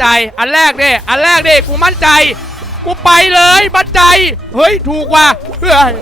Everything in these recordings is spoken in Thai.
ใจ อันแรกดิอันแรกดิกูมั่นใจ กูไปเลยมั่นใจ เฮ้ย ถูกว่ะเฮ้ย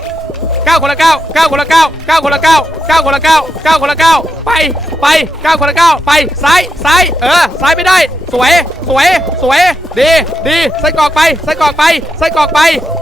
ก้าคนละเก้าเก้าคนละเก้าเก้าคนละเก้าเก้าคนละเก้าเก้าคนละเก้าไปไปเก้าคนละเก้าไปซ้ายซ้ายเออซ้ายไม่ได้ สวยสวยสวยดีดีใส่กรอกไปใส่กรอกไปใส่กรอกไป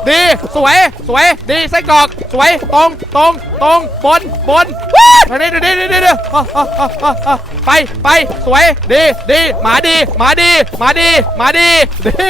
ดีสวยสวยดีใส่กรอกสวยตรงตรงตรงบนบนว้าวเดี๋ยวเดี๋ยวเดี๋ยวเดี๋ยวเดี๋ยวอะอะอะอะอะไปไปสวยดีดีหมาดีหมาดีหมาดีหมาดีดี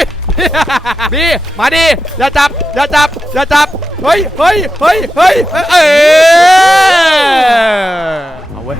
ดีมาดีอย่าจับอย่าจับอย่าจับ เฮ้ยเฮ้ยเฮ้ยเฮ้ยเอ้ยเอาเว้ย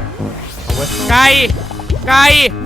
เอาเว้ยไก่ไก่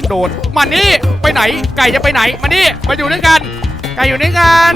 โดดมานี่ไปไหน ไก่จะไปไหนมานี่มาอยู่ด้วยกัน ไก่อยู่ด้วยกัน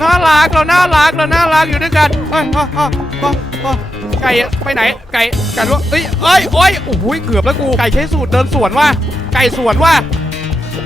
น่ารักเราน่ารักเราน่ารักอยู่ด้วยกันเฮ้ยเฮ้ยเฮ้ยเฮ้ยเฮ้ยไก่อะไปไหน ไก่ไก่รู้เอ้ยเอ้ยโอ้ยโอ้โหเกือบแล้วกูไก่ใช้สูตรเดินสวนว่ะไก่สวนว่ะ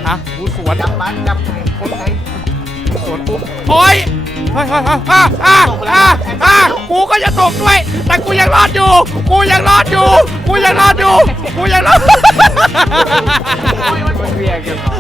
อะกูสวนจับมันจับคนไทยสวนปุ๊บโอ้ย เฮ้ยเฮ้ยเฮ้ยอะอะอะอะกูก็จะตกด้วย แต่กูยังรอดอยู่ กูยังรอดอยู่ กูยังรอดอยู่ กูยังรอด มันเวียงกันเหรอ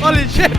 โอลิชิต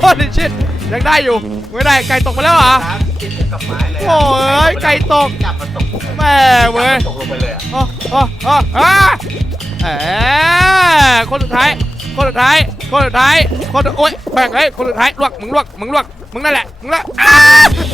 โอลิชิตยังได้อยู่ ไม่ได้ไก่ตกไปแล้วเหรอน้ำกินกับไม้เลยโอ้ยไก่ตก จับมันตกแม่เว้ยตกลงไปเลยอะอ๋ออ๋ออ๋ออะเออคนสุดท้าย คนสุดท้าย คนสุดท้าย คนโอ๊ยแบ่งเฮ้ยคนสุดท้ายลวกมึงลวกมึงลวกมึงนั่นแหละมึงนั่นอ้า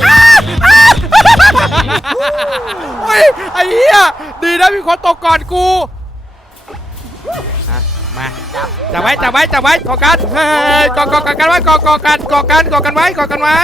อ้าอ้าโอ้ยไอ้เหี้ยดีนะมีคนตกก่อนกูมาจับไว้จับไว้จับไว้กอกันเฮ้ยกอกอกันไว้กอกอกันกอกันกอกันไว้กอกันไว้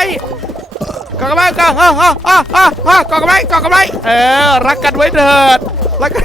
กอกันไว้กอฮ่าฮ่าฮ่าฮ่าฮ่ากอกันไว้กอกันไว้เออรักกันไว้เถิดรักกัน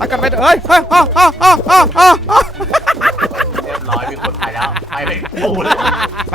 รักกันไว้เถิดเฮ้ยฮ่าฮ่าฮ่าฮ่า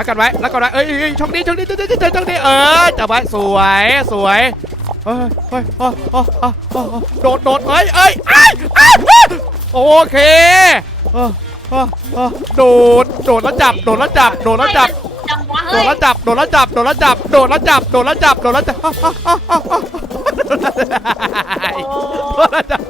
กันไว้รักกันไว้เอ้ยเอ้ยโชคดีโชคดีโชคดีโชคดีโชคดีเออจับไว้สวยสวยเฮ้ยเฮ้ยเฮ้ยเฮ้ยเฮ้ยเฮ้ยโดดโดดเอ้ยเอ้ยอ้ายอ้ายอ้ยโอเคเออเออเออโดดโดดแล้วจับโดดแล้วจับโดดแล้วจับ จังวะโดเฮ้ดยแล้วจับ โดดแล้วจับ โดดแล้วจับ โดดแล้วจับ โดดแล้วจับ โดดแล้วจับโดดแล้วจับ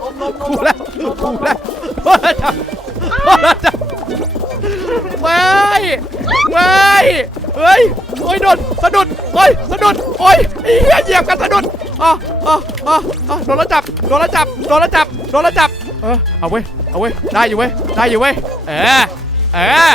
กูแล้วกูแล้วโดดแล้วจับโดดแล้วจับ ไม่ไม่เฮ้ยโอ้ยโดนสะดุดโอ้ยสะดุดโอ้ยอ้เหี้ยเหยียบกันสะดุดอ๋ออ๋ออ๋ออ๋อโดนแล้วจับโดนแล้วจับโดนแล้วจับโดนแล้วจับเออเอาเว้ยเอาเว้ยได้อยู่เว้ยได้อยู่เว้ยเออเออ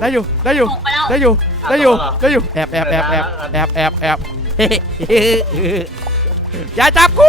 ได้อยู่ได้อยู่ไปแล้วได้อยู่ได้อยู่ได้อยู่แอบแอบแอบแอบแอบแอบแอบอย่าจับกู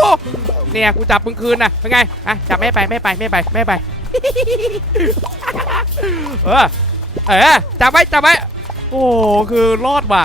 เนี่ยกูจับมึงคืนนะเป็นไงอะจับไม่ไปไม่ไปไม่ไปไม่ไปเออ เออจับไว้จับไว้โอ้คือรอดว่ะ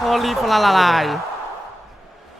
พอรีฟลาลาลาย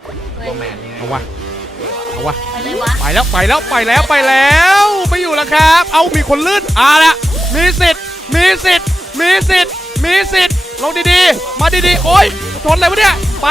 เฮ้ยตัวแมนนี่เอาวะเอาวะไปเลยวะไปแล้วไปแล้วไปแล้วไปแล้วไม่อยู่แล้วครับ เอามีคนลื่นอ่าละมีสิทธิ์มีสิทธิ์มีสิทธิ์มีสิทธิ์ลงดีๆ มาดีๆ โอ้ยชนอะไรวะเนี่ย ไป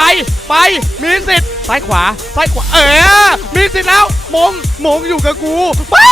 ไป มีสิทธิ์ ซ้ายขวา ซ้ายขวา เออ มีสิทธิ์แล้ว มงมงอยู่กับกูว้า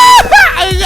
เออ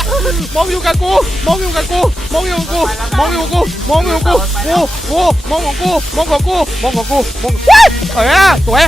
มงอยู่กับกูมงอยู่กับกูมงอยู่กับกูมงอยู่กับกูมงอยู่กับกูกูกูมงของกูมงของกูมงของกูมงว้ยเออสวย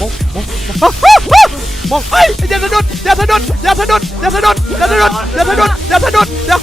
มงมงมงเฮ้ยอย่าสะดุดอย่าสะดุดอย่าสะดุดอย่าสะดุดอย่าสะดุดอย่าสะดุดอย่าสะดุดอย่า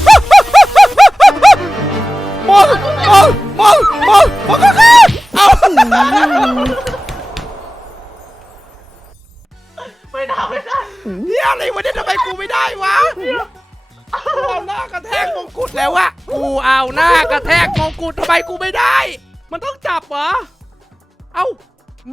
มองมองมองมองมองก็คือเอา วะเนี่ยทำไมกูไม่ได้วะกูเอาหน้ากระแทกมงกุฎแล้วอะกูเอาหน้ากระแทกมงกุฎทำไมกูไม่ได้ มันต้องจับเหรอ เอ้า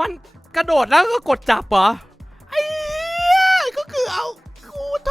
มันกระโดดแล้วก็กดจับเหรอไอ้เหี้ยก็คือเอากูโถ